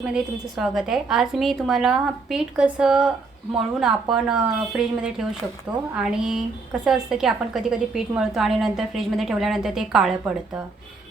मध्ये तुमचं स्वागत आहे. आज मी तुम्हाला पीठ कसं मळून आपण फ्रीजमध्ये ठेवू शकतो आणि कसं असतं की आपण कधी कधी पीठ मळतो आणि नंतर फ्रीजमध्ये ठेवल्यानंतर ते काळं पडतं.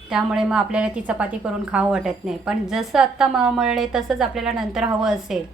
त्यामुळे मग आपल्याला ती चपाती करून खावं वाटत नाही. पण जसं आत्ता म मळले तसंच आपल्याला नंतर हवं असेल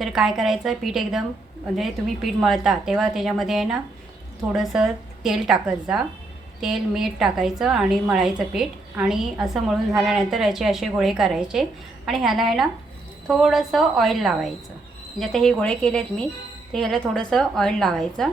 तर काय करायचं? पीठ एकदम म्हणजे तुम्ही पीठ मळता तेव्हा त्याच्यामध्ये आहे ना थोडंसं तेल टाकत जा. तेल मीठ टाकायचं आणि मळायचं पीठ आणि असं मळून झाल्यानंतर याचे असे गोळे करायचे आणि ह्याला आहे ना थोडंसं ऑइल लावायचं. म्हणजे आता हे गोळे केलेत मी ते ह्याला थोडंसं ऑइल लावायचं.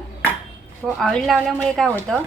तो ऑइल लावल्यामुळे काय होतं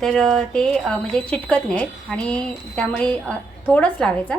तर ते म्हणजे चिटकत नाहीत आणि त्यामुळे थोडंच लावायचं.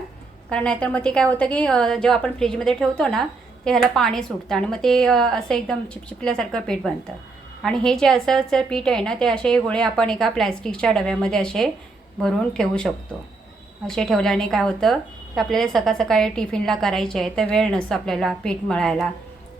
कारण नाहीतर मग ते काय होतं की जेव्हा आपण फ्रीजमध्ये ठेवतो ना ते ह्याला पाणी सुटतं आणि मग ते असं एकदम चिपचिपल्यासारखं पीठ बनतं. आणि हे जे असंच पीठ आहे ना ते असे गोळे आपण एका प्लॅस्टिकच्या डब्यामध्ये असे भरून ठेवू शकतो. असे ठेवल्याने काय होतं की आपल्याला सकाळ सकाळी टिफिनला करायचे आहे तर वेळ नसतो आपल्याला पीठ मळायला.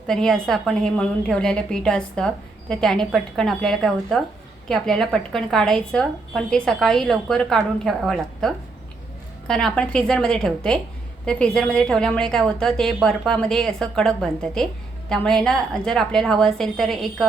तर हे असं आपण हे मळून ठेवलेलं पीठ असतं तर त्याने पटकन आपल्याला काय होतं की आपल्याला पटकन काढायचं पण ते सकाळी लवकर काढून ठेवावं लागतं. कारण आपण फ्रीझरमध्ये ठेवतो आहे तर फ्रीझरमध्ये ठेवल्यामुळे काय होतं ते बर्फामध्ये असं कडक बनतं ते. त्यामुळे ना जर आपल्याला हवं असेल तर एक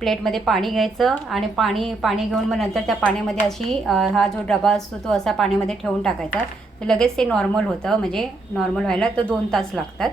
प्लेटमध्ये पाणी घ्यायचं आणि पाणी पाणी घेऊन मग नंतर त्या पाण्यामध्ये अशी हा जो डबा असतो तो असा पाण्यामध्ये ठेवून टाकायचा. तर लगेच ते नॉर्मल होतं म्हणजे नॉर्मल व्हायला तर दोन तास लागतात.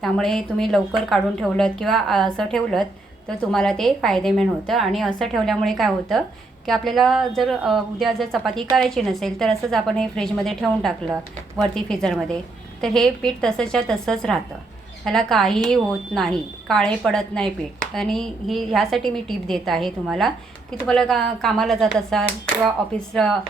त्यामुळे तुम्ही लवकर काढून ठेवलं किंवा असं ठेवलं तर तुम्हाला ते फायदेमंद होतं. आणि असं ठेवल्यामुळे काय होतं की आपल्याला जर उद्या जर चपाती करायची नसेल तर असंच आपण हे फ्रीजमध्ये ठेवून टाकलं वरती फ्रीजरमध्ये. तर हे पीठ तसंच्या तसंच राहतं. ह्याला काहीही होत नाही काळे पडत नाही पीठ. आणि ही ह्यासाठी मी टीप देत आहे तुम्हाला की तुम्हाला का कामाला जात असाल किंवा ऑफिसला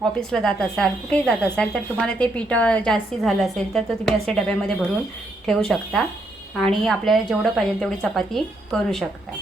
ऑफिसला जात असाल कुठेही जात असाल तर तुम्हाला ते पीठ जास्ती झालं असेल तर तो तुम्ही असे डब्यामध्ये भरून ठेवू शकता. आणि आपल्याला जेवढं पाहिजे तेवढी चपाती करू शकता.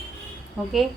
ओके?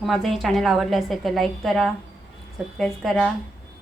माझं हे चॅनल आवडलं असेल तर लाईक करा सबस्क्राईब करा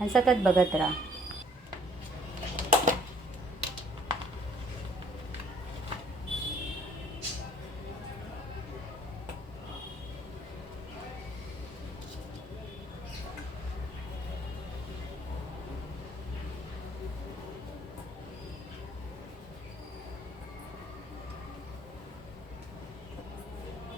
आणि सतत बघत राहा.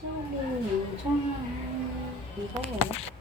처음에는 인정 인정이에요.